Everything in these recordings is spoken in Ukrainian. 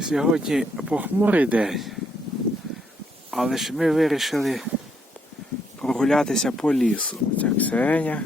Сьогодні похмурий день, але ж ми вирішили прогулятися по лісу. Ця Ксеня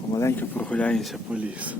помаленьку прогуляємося по лісу.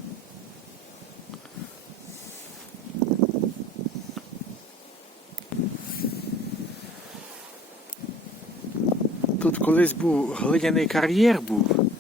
Тут колись був глиняний кар'єр був,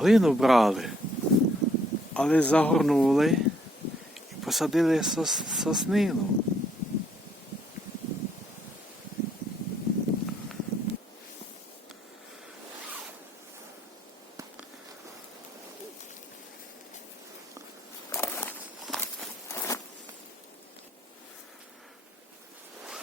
глину брали, але загорнули посадили сос, соснину.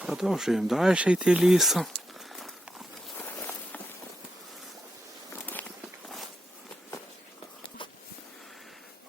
Продовжуємо далі йти лісом.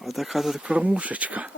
А така тут кормушечка.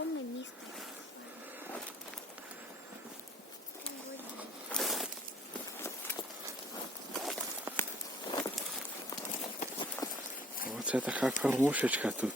Оце така кормушечка тут.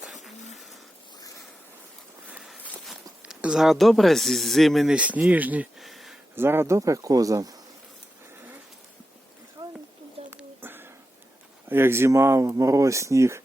Зараз добре зими не сніжні. Зараз добре козам. Як зима, мороз, сніг.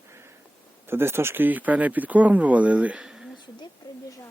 То десь трошки їх певне підкормлювали. Вони сюди прибіжали.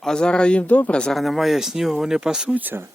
А зараз їм добре, зараз немає снігу, вони пасуться.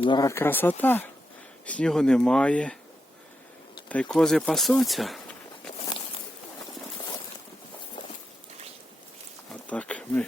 Зараз красота, снігу немає. Та й кози пасуться. А так ми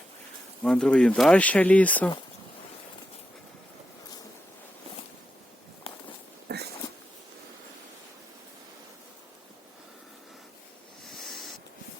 мандруємо далі лісом.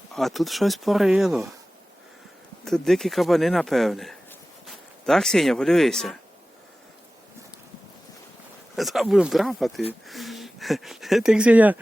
А тут щось порило. Тут дикі кабани, напевне. Так, Сеня, подивися. Будемо драпати. Ти, Ксеня,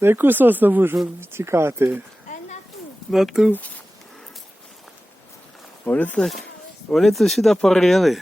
на яку сосну будеш тікати? А на ту. На ту. Вони вони тут сюди порили.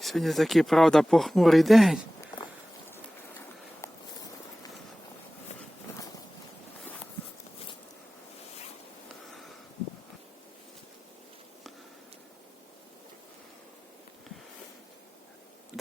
Сьогодні такий, правда, похмурий день.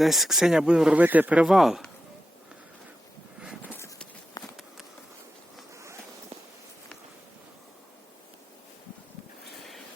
Десь Ксеня буде робити привал.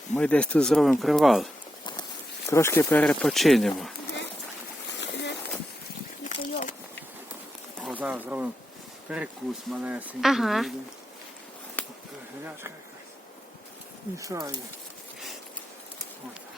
Ми десь тут зробимо привал. Трошки перепочинемо. О, зараз зробимо перекус малесенький. Ага. буде. Якась. Мішає.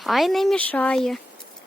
Хай не мішає.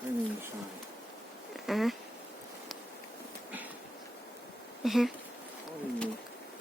Хай не мішає. Ага.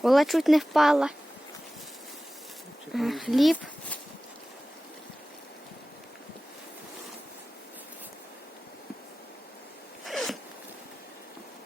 Кола чуть не впала. Ага. Хліб.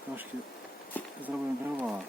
Трошки зробимо привал.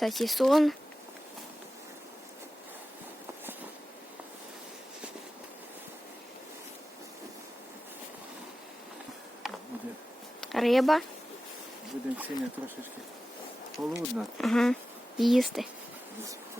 Сосісон. Риба. будемо сіня трошечки холодна. Ага. Їсти.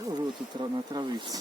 Ложу тут на травиці.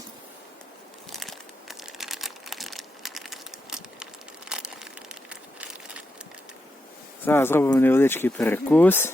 Зараз зробимо невеличкий перекус.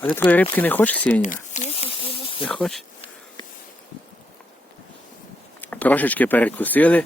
А ти твої рибки не хочеш, Сеня? Не хочеш? Трошечки перекусили.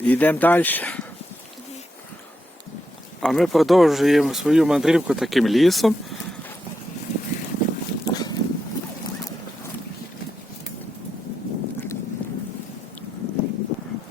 Йдемо далі. А ми продовжуємо свою мандрівку таким лісом.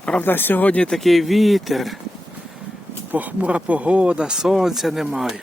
Правда, сьогодні такий вітер, похмура погода, сонця немає.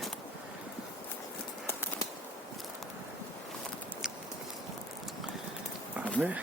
А ми.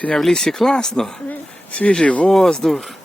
Сьогодні в лісі класно, свіжий воздух.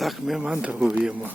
Отак ми мандруємо.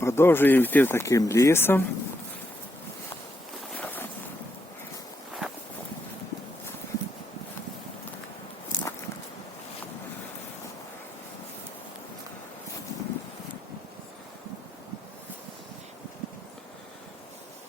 Продовжуємо йти таким лісом.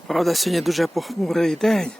Правда, сьогодні дуже похмурий день.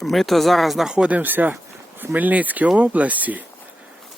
Ми то зараз знаходимося в Хмельницькій області,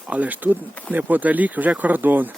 але ж тут неподалік вже кордон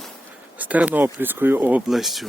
з Тернопільською областю.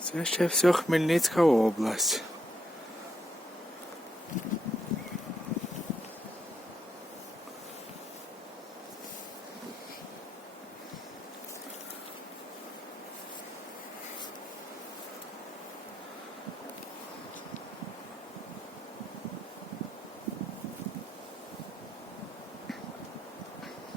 Це ще все Хмельницька область.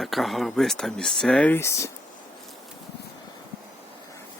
Така горбиста місцевість.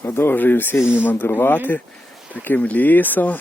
Продовжуємо сьогодні мандрувати таким лісом.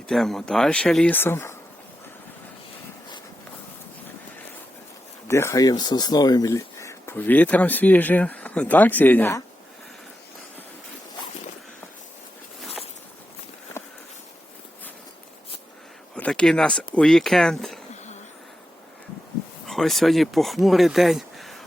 Йдемо далі лісом. Дихаємо сосновим лі- повітрям свіжим. Так, Сеня? Да. Отакий у нас уікенд. Хоч сьогодні похмурий день,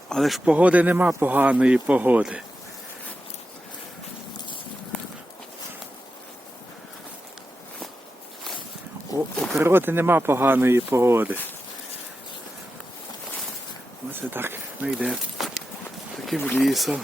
але ж погоди нема поганої погоди. У, у природи нема поганої погоди. Оце так ми йдемо таким лісом.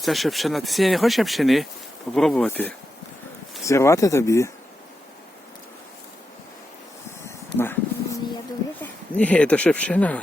Це ще пшена. Ти сьогодні не хочеш пшени? Попробувати. Зірвати тобі. На. Ні, це ще пшена.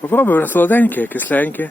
Попробуй, воно солоденьке, кисленьке.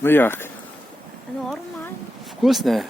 Ну як? Нормально. Вкусне?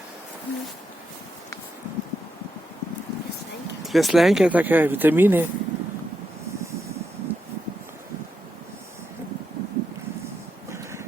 Кисленьке таке, вітаміни.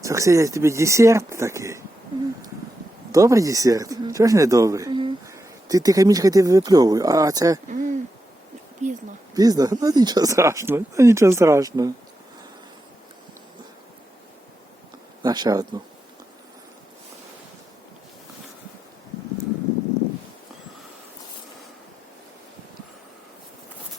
Це Ксенія, тобі десерт такий. Добрий десерт? Чого ж не добрий? Ти, ти камічка ти випльовуй, а це Пізно. пізно? Ну нічого страшного, ну нічого страшного. На ще одну.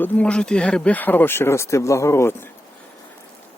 Тут можуть і гриби хороші рости, благородні.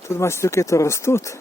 Тут маслюки то ростуть.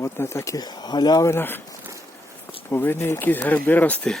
От на таких галявинах повинні якісь гриби рости.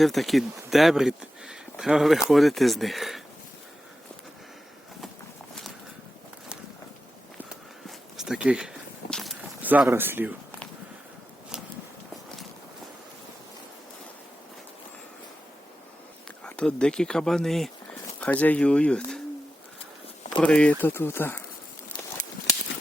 Зайшли в такі дебрі, треба виходити з них. З таких зарослів. А тут дикі кабани хазяюють. Прито тут.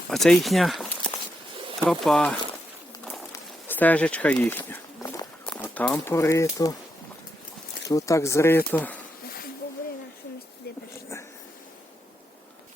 А це їхня тропа, стежечка їхня. А там порито, тут так зрито.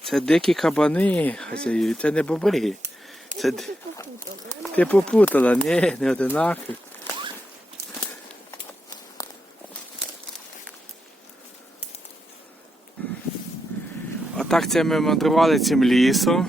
Це дикі кабани, хазяї, це не бобри. Це ти попутала, ні, не одинакові. Отак це ми мандрували цим лісом.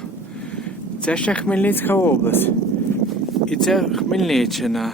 Це ще Хмельницька область. І це Хмельниччина.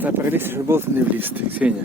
Треба перелізти, щоб було не влізти. Ксенія.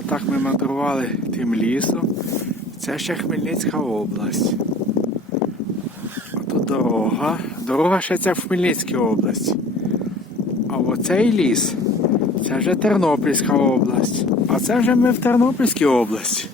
Отак ми мандрували тим лісом. Це ще Хмельницька область. Ото дорога. Дорога ще це в Хмельницькій області. А оцей ліс це вже Тернопільська область. А це вже ми в Тернопільській області.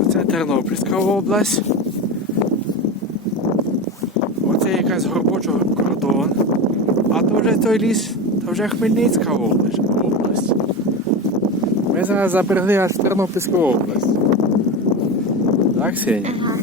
Оце Тернопільська область. Оце якась горбочого кордон. А то вже той ліс, то вже Хмельницька область. Ми зараз забрели аж в Тернопільську область. Так, Сеня? Ага.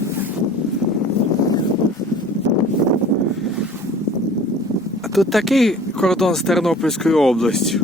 А тут такий кордон з Тернопільською областю.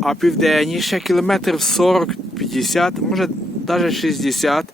А південніше кілометрів 40-50, може навіть 60,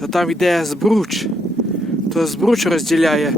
то там йде Збруч. То Збруч розділяє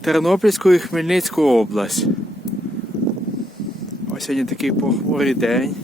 Тернопільську і Хмельницьку область. Ось сьогодні такий похмурий день.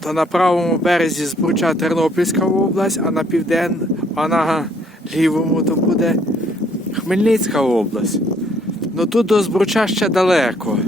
То на правому березі Збруча Тернопільська область, а на півден, а на лівому то буде Хмельницька область. Ну тут до Збруча ще далеко.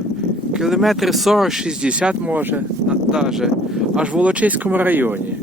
Кілометрів 40-60 може, навіть, аж в Волочиському районі.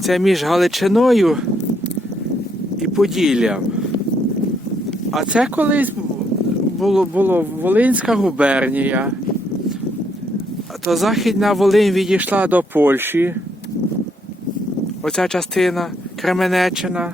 Це між Галичиною і Поділлям. А це колись було, було Волинська губернія. То Західна Волинь відійшла до Польщі. Оця частина Кременеччина.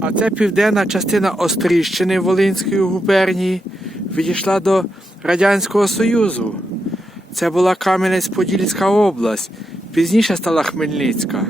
А це південна частина Остріщини Волинської губернії відійшла до Радянського Союзу. Це була Кам'янець-Подільська область. Пізніше стала Хмельницька.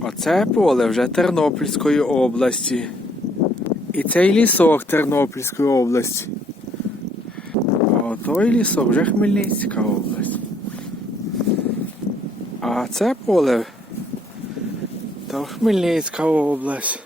Оце поле вже Тернопільської області. І цей лісок Тернопільської області. А той лісок вже Хмельницька область. А це поле то Хмельницька область.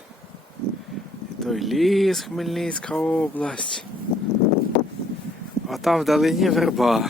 І той ліс Хмельницька область. А там вдалині верба.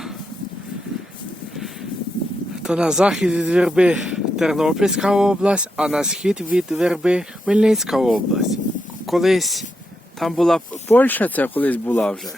То на захід від верби Тернопільська область, а на схід від верби Хмельницька область. Колись там була Польща, це колись була вже.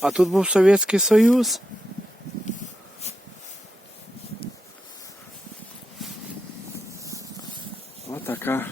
А тут був Совєтський Союз. Отака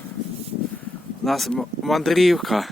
у нас мандрівка.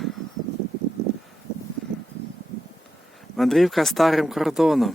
Мандрівка старим кордоном.